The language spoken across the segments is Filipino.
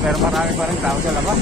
Pero marami pa rin tao sa labas.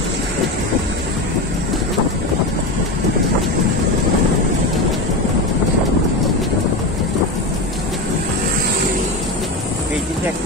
Video check,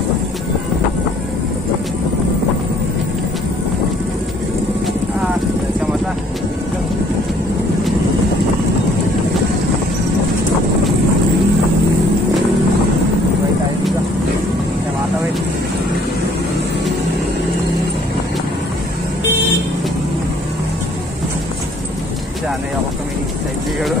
Sanay ako tumingin sa side mirror.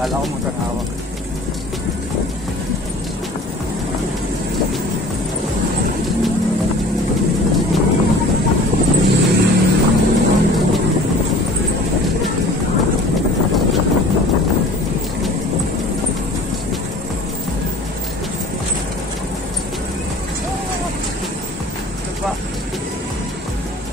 Kala ko motor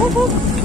uh, uh.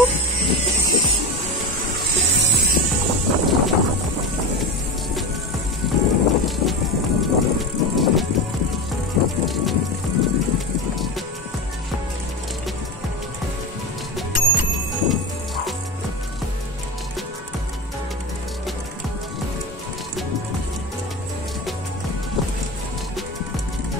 Whoop.